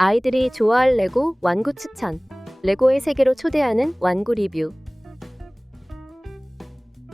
아이들이 좋아할 레고 완구 추천. 레고의 세계로 초대하는 완구 리뷰.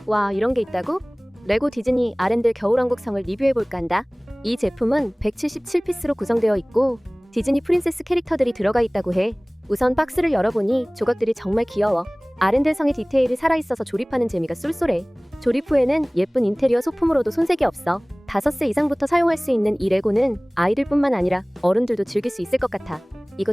와, 이런 게 있다고? 레고 디즈니 아렌들 겨울왕국성을 리뷰해 볼까 한다. 이 제품은 177피스로 구성되어 있고 디즈니 프린세스 캐릭터들이 들어가 있다고 해. 우선 박스를 열어보니 조각들이 정말 귀여워. 아렌델 성의 디테일이 살아있어서 조립하는 재미가 쏠쏠해. 조립 후에는 예쁜 인테리어 소품으로도 손색이 없어. 5세 이상부터 사용할 수 있는 이 레고는 아이들뿐만 아니라 어른들도 즐길 수 있을 것 같아. 이거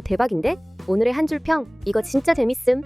대박인데? 오늘의 한 줄 평. 이거 진짜 재밌음.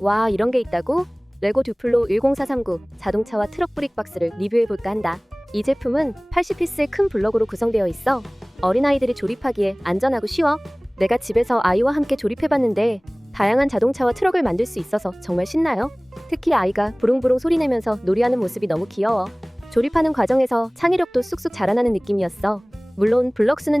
와, 이런 게 있다고? 레고 듀플로 10439 자동차와 트럭 브릭 박스를 리뷰해 볼까 한다. 이 제품은 80피스의 큰 블럭으로 구성되어 있어 어린아이들이 조립하기에 안전하고 쉬워. 내가 집에서 아이와 함께 조립해봤는데 다양한 자동차와 트럭을 만들 수 있어서 정말 신나요. 특히 아이가 부릉부릉 소리내면서 놀이하는 모습이 너무 귀여워. 조립하는 과정에서 창의력도 쑥쑥 자라나는 느낌이었어. 물론 블럭 수는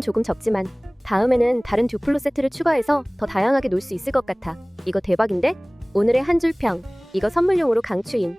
조금 적지만 다음에는 다른 듀플로 세트를 추가해서 더 다양하게 놀 수 있을 것 같아. 이거 대박인데? 오늘의 한 줄 평. 이거 선물용으로 강추임.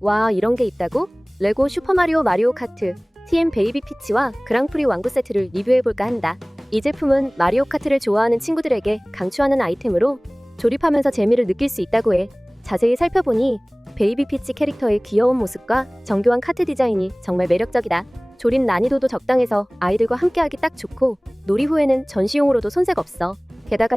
와, 이런 게 있다고? 레고 슈퍼마리오 마리오 카트, TM 베이비 피치와 그랑프리 왕구 세트를 리뷰해볼까 한다. 이 제품은 마리오 카트를 좋아하는 친구들에게 강추하는 아이템으로 조립하면서 재미를 느낄 수 있다고 해. 자세히 살펴보니 베이비 피치 캐릭터의 귀여운 모습과 정교한 카트 디자인이 정말 매력적이다. 조립 난이도도 적당해서 아이들과 함께하기 딱 좋고 놀이 후에는 전시용으로도 손색 없어. 게다가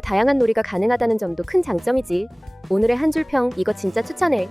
다양한 놀이가 가능하다는 점도 큰 장점이지. 오늘의 한 줄 평 이거 진짜 추천해.